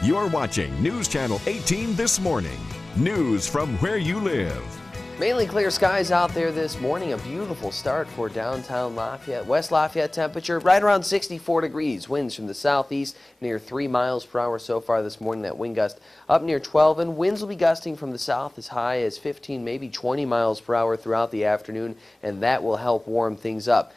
You're watching News Channel 18 this morning. News from where you live. Mainly clear skies out there this morning. A beautiful start for downtown Lafayette. West Lafayette temperature right around 64 degrees. Winds from the southeast near 3 miles per hour so far this morning. That wind gust up near 12 and winds will be gusting from the south as high as 15, maybe 20 miles per hour throughout the afternoon and that will help warm things up.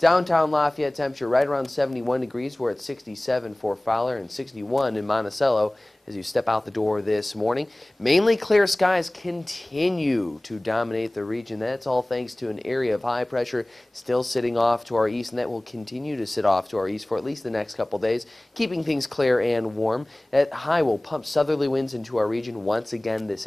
Downtown Lafayette temperature right around 71 degrees. We're at 67 for Fowler and 61 in Monticello as you step out the door this morning. Mainly clear skies continue to dominate the region. That's all thanks to an area of high pressure still sitting off to our east, and that will continue to sit off to our east for at least the next couple days, keeping things clear and warm. That high will pump southerly winds into our region once again this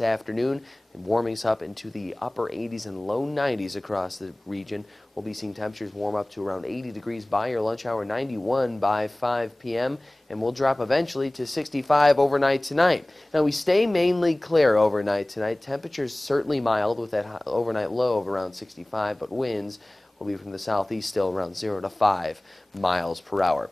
afternoon and warming us up into the upper 80s and low 90s across the region. We'll be seeing temperatures warm up to around 80 degrees by your lunch hour, 91 by 5 p.m., and we'll drop eventually to 65 overnight tonight. Now, we stay mainly clear overnight tonight. Temperatures certainly mild with that overnight low of around 65, but winds will be from the southeast still around 0 to 5 miles per hour.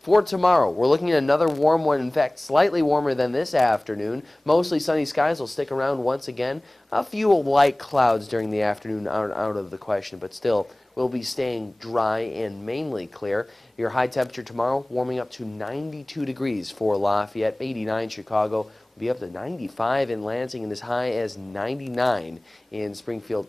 For tomorrow, we're looking at another warm one, in fact, slightly warmer than this afternoon. Mostly sunny skies will stick around once again. A few light clouds during the afternoon aren't out of the question, but still will be staying dry and mainly clear. Your high temperature tomorrow warming up to 92 degrees for Lafayette, 89 Chicago, be up to 95 in Lansing and as high as 99 in Springfield,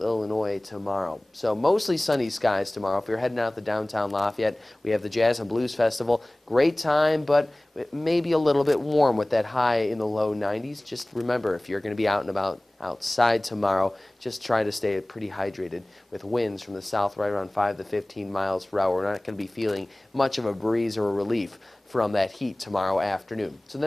Illinois tomorrow. So mostly sunny skies tomorrow. If you're heading out to downtown Lafayette, we have the Jazz and Blues Festival. Great time, but maybe a little bit warm with that high in the low 90s. Just remember, if you're going to be out and about outside tomorrow, just try to stay pretty hydrated with winds from the south right around 5 to 15 miles per hour. We're not going to be feeling much of a breeze or a relief from that heat tomorrow afternoon. So the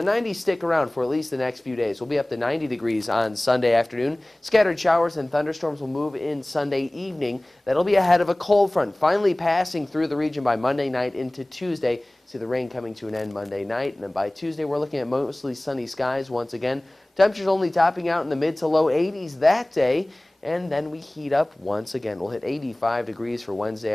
90s stick around for at least the next few days. We'll be up to 90 degrees on Sunday afternoon. Scattered showers and thunderstorms will move in Sunday evening. That'll be ahead of a cold front finally passing through the region by Monday night into Tuesday. See the rain coming to an end Monday night. And then by Tuesday, we're looking at mostly sunny skies once again. Temperatures only topping out in the mid to low 80s that day and then we heat up once again. We'll hit 85 degrees for Wednesday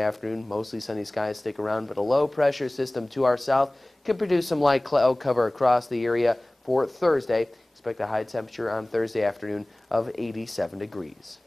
afternoon. Mostly sunny skies stick around, but a low pressure system to our south can produce some light cloud cover across the area for Thursday. Expect a high temperature on Thursday afternoon of 87 degrees.